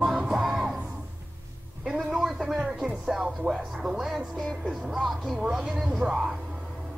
In the North American Southwest, the landscape is rocky, rugged, and dry.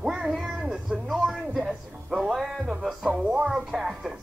We're here in the Sonoran Desert, the land of the saguaro cactus.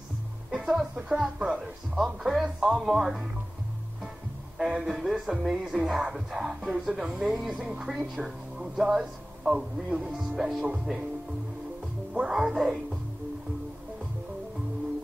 It's us, the Kratt Brothers. I'm Chris. I'm Mark. And in this amazing habitat, there's an amazing creature who does a really special thing. Where are they?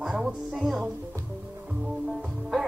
I don't see them. There.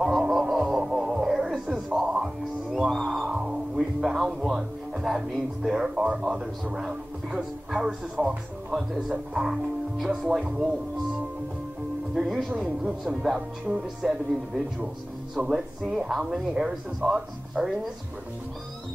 Oh, Harris's hawks. Wow. We found one. And that means there are others around. Because Harris's hawks hunt as a pack, just like wolves. They're usually in groups of about two to seven individuals. So let's see how many Harris's hawks are in this group.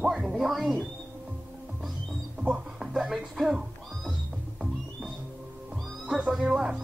Martin, behind you. Well, that makes two. Chris, on your left.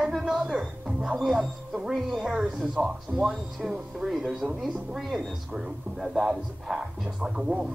And another. Now we have three Harris's Hawks. One, two, three. There's at least three in this group. Now that is a pack, just like a wolf.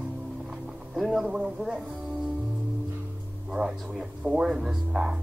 And another one over there. All right, so we have four in this pack.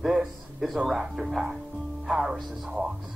This is a raptor pack. Harris's Hawks.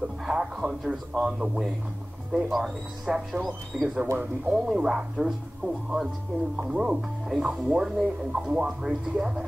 The pack hunters on the wing. They are exceptional because they're one of the only raptors who hunt in a group and coordinate and cooperate together.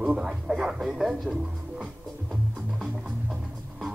Moving. I, I gotta pay attention.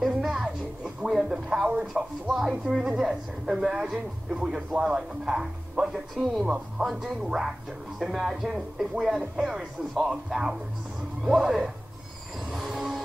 Imagine if we had the power to fly through the desert. Imagine if we could fly like a pack, like a team of hunting raptors. Imagine if we had Harris's hawk powers. What if?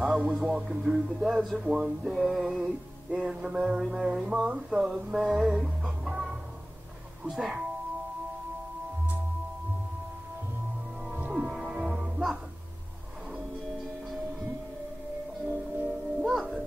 I was walking through the desert one day in the merry, merry month of May. Who's there? Hmm, Nothing. Nothing.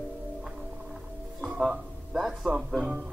Uh, that's something.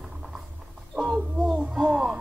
Oh, wolf hawk!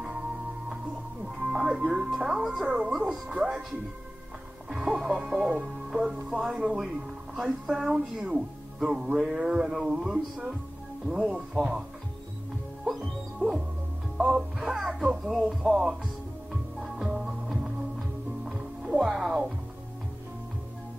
Ah, your talons are a little scratchy. Oh, but finally, I found you, the rare and elusive wolf hawk. A pack of wolf hawks! Wow!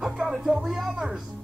I've got to tell the others!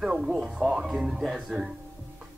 No wolf hawk in the desert.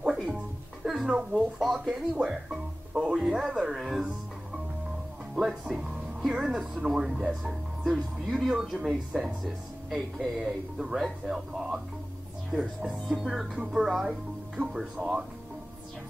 Wait, there's no wolf hawk anywhere. Oh, yeah, there is. Let's see. Here in the Sonoran Desert, there's Buteo jamaicensis, aka the red-tailed hawk. There's Accipiter cooperi, Cooper's hawk,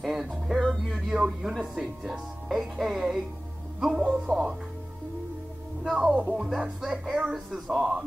and Parabuteo unicinctus, aka the wolf hawk. No, that's the Harris's hawk.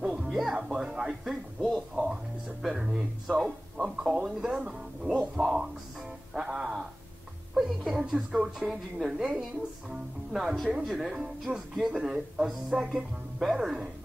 Well, yeah, but I think wolf hawk is a better name, so I'm calling them wolf hawks. But you can't just go changing their names. Not changing it, just giving it a second better name.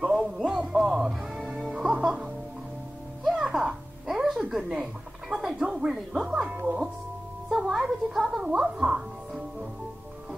The Wolf Hawk. Yeah, there's a good name. But they don't really look like wolves. So why would you call them wolf hawks?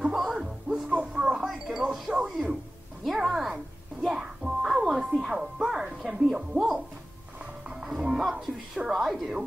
Come on, let's go for a hike and I'll show you. You're on. Yeah, I want to see how a bird can be a wolf. I'm not too sure I do.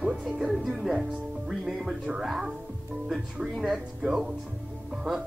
What's he gonna do next? Rename a giraffe? The tree-necked goat?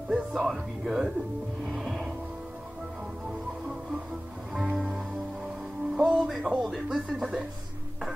this ought to be good. Hold it, hold it. Listen to this.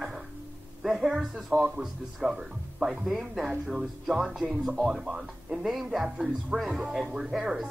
the Harris's hawk was discovered by famed naturalist John James Audubon and named after his friend Edward Harris.